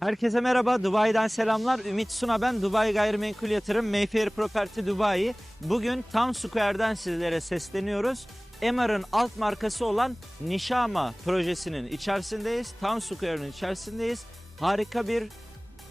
Herkese merhaba, Dubai'den selamlar. Ümit Suna ben, Dubai Gayrimenkul Yatırım, Mayfair Property Dubai. Bugün Town Square'den sizlere sesleniyoruz. Emar'ın alt markası olan Nişama projesinin içerisindeyiz. Town Square'ın içerisindeyiz. Harika bir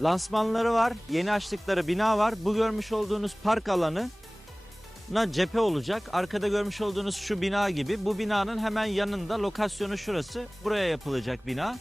lansmanları var. Yeni açtıkları bina var. Bu görmüş olduğunuz park alanı na cephe olacak. Arkada görmüş olduğunuz şu bina gibi. Bu binanın hemen yanında lokasyonu şurası. Buraya yapılacak bina.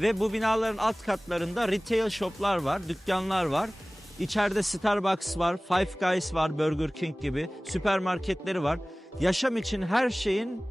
Ve bu binaların alt katlarında retail shoplar var, dükkanlar var. İçeride Starbucks var, Five Guys var, Burger King gibi süpermarketleri var. Yaşam için her şeyin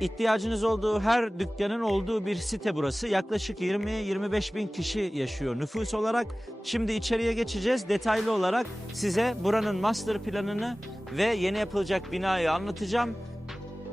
ihtiyacınız olduğu her dükkanın olduğu bir site burası. Yaklaşık 20-25 bin kişi yaşıyor nüfus olarak. Şimdi içeriye geçeceğiz. Detaylı olarak size buranın master planını ve yeni yapılacak binayı anlatacağım.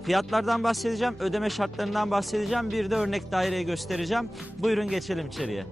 Fiyatlardan bahsedeceğim, ödeme şartlarından bahsedeceğim. Bir de örnek daireyi göstereceğim. Buyurun geçelim içeriye.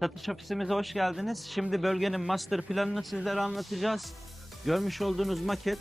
Satış ofisimize hoş geldiniz. Şimdi bölgenin master planını sizlere anlatacağız. Görmüş olduğunuz maket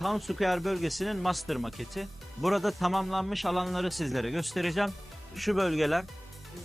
Town Square bölgesinin master maketi. Burada tamamlanmış alanları sizlere göstereceğim. Şu bölgeler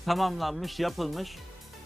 tamamlanmış, yapılmış,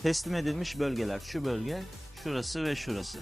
teslim edilmiş bölgeler. Şu bölge, şurası ve şurası.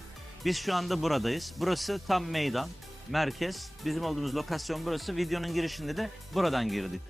Biz şu anda buradayız. Burası tam meydan, merkez. Bizim olduğumuz lokasyon burası. Videonun girişinde de buradan girdik.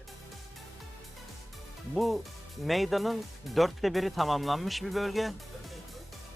Bu meydanın dörtte biri tamamlanmış bir bölge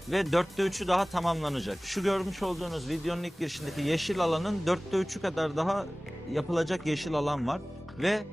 ve dörtte üçü daha tamamlanacak. Şu görmüş olduğunuz videonun ilk girişindeki yeşil alanın dörtte üçü kadar daha yapılacak yeşil alan var ve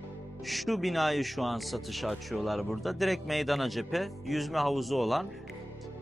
şu binayı şu an satışa açıyorlar burada. Direkt meydana cephe, yüzme havuzu olan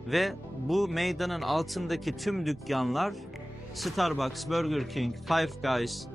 ve bu meydanın altındaki tüm dükkanlar Starbucks, Burger King, Five Guys,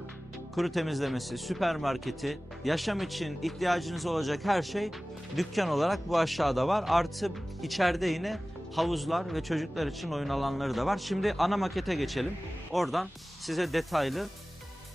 kuru temizlemesi, süpermarketi, yaşam için ihtiyacınız olacak her şey dükkan olarak bu aşağıda var. Artı içeride yine havuzlar ve çocuklar için oyun alanları da var. Şimdi ana makete geçelim. Oradan size detaylı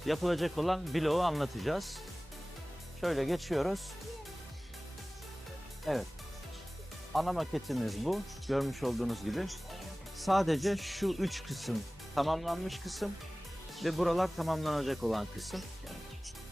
yapılacak olan bloğu anlatacağız. Şöyle geçiyoruz. Evet. Ana maketimiz bu. Görmüş olduğunuz gibi. Sadece şu üç kısım tamamlanmış kısım ve buralar tamamlanacak olan kısım.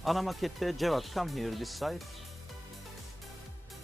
Ana makette Cevat come here this side.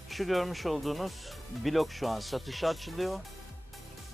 Şu görmüş olduğunuz blok şu an satışa açılıyor.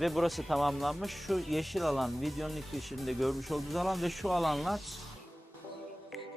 Ve burası tamamlanmış. Şu yeşil alan, videonun ilk girişinde görmüş olduğunuz alan ve şu alanlar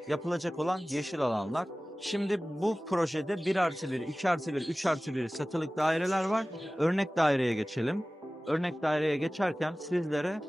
yapılacak olan yeşil alanlar. Şimdi bu projede 1 artı 1, 2 artı 1, 3 artı 1 satılık daireler var. Örnek daireye geçelim. Örnek daireye geçerken sizlere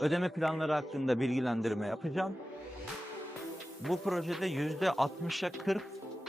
ödeme planları hakkında bilgilendirme yapacağım. Bu projede %60'a 40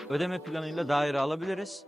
ödeme planıyla daire alabiliriz.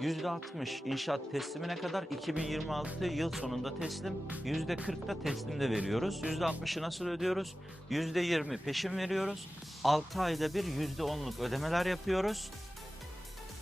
%60 inşaat teslimine kadar 2026 yıl sonunda teslim, %40 da teslimde veriyoruz. %60'ı nasıl ödüyoruz? %20 peşin veriyoruz. 6 ayda bir %10'luk ödemeler yapıyoruz.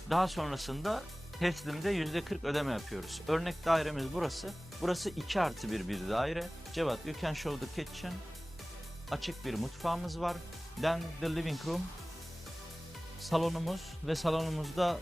Daha sonrasında teslimde %40 ödeme yapıyoruz. Örnek dairemiz burası. Burası 2 artı 1 bir daire. Cevat, you can show the kitchen. Açık bir mutfağımız var. Then the living room. Salonumuz ve salonumuzda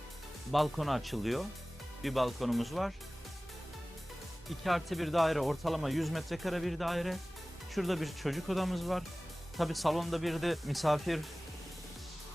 balkona açılıyor. Bir balkonumuz var. 2 artı bir daire ortalama 100 metrekare bir daire. Şurada bir çocuk odamız var. Tabi salonda bir de misafir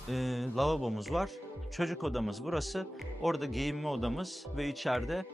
e, lavabomuz var. Çocuk odamız burası. Orada giyinme odamız ve içeride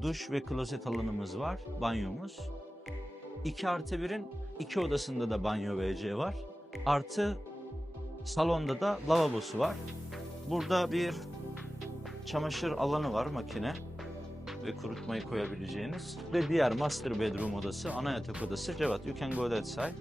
duş ve klozet alanımız var. Banyomuz. 2 artı 1'in iki odasında da banyo WC var. Artı salonda da lavabosu var. Burada bir çamaşır alanı var makine ve kurutmayı koyabileceğiniz ve diğer master bedroom odası, ana yatak odası. Cevat, you can go that side.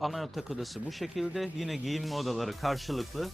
Ana yatak odası bu şekilde. Yine giyinme odaları karşılıklı.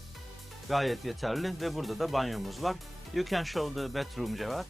Gayet yeterli ve burada da banyomuz var. You can show the bedroom Cevat.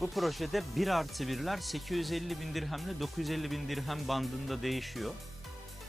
Bu projede 1 artı 1'ler 850 bin dirhemle 950 bin dirhem bandında değişiyor.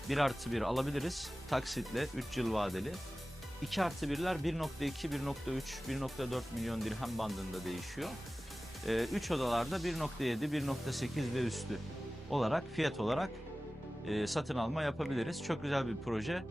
1 artı 1 alabiliriz taksitle 3 yıl vadeli. 2 artı 1'ler 1.2, 1.3, 1.4 milyon dirhem bandında değişiyor. 3 odalarda 1.7, 1.8 ve üstü olarak fiyat olarak e, satın alma yapabiliriz. Çok güzel bir proje.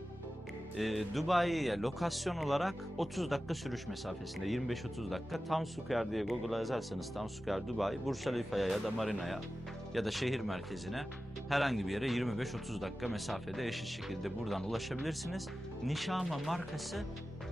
E, Dubai'ye lokasyon olarak 30 dakika sürüş mesafesinde 25-30 dakika Town Square diye Google'a yazarsanız Town Square Dubai Burj Khalifa'ya ya da Marina'ya ya da şehir merkezine herhangi bir yere 25-30 dakika mesafede eşit şekilde buradan ulaşabilirsiniz. Nişama markası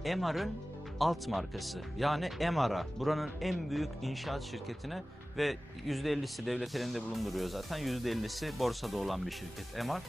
Emar'ın alt markası. Yani Emar'a buranın en büyük inşaat şirketine ve %50'si devlet elinde bulunduruyor zaten. %50'si borsada olan bir şirket Emar.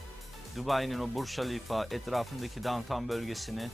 Dubai'nin o Burj Khalifa etrafındaki downtown bölgesini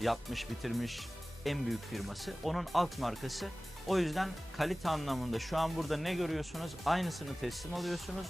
yapmış bitirmiş en büyük firması. Onun alt markası. O yüzden kalite anlamında şu an burada ne görüyorsunuz aynısını teslim alıyorsunuz.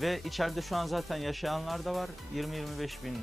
Ve içeride şu an zaten yaşayanlar da var. 20-25 bin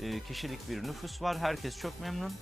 e, kişilik bir nüfus var. Herkes çok memnun.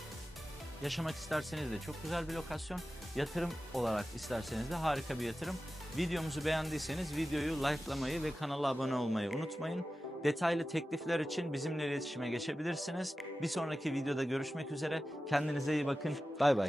Yaşamak isterseniz de çok güzel bir lokasyon. Yatırım olarak isterseniz de harika bir yatırım. Videomuzu beğendiyseniz videoyu likelamayı ve kanala abone olmayı unutmayın. Detaylı teklifler için bizimle iletişime geçebilirsiniz. Bir sonraki videoda görüşmek üzere. Kendinize iyi bakın. Bay bay.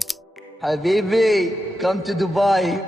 Habibi, come to Dubai.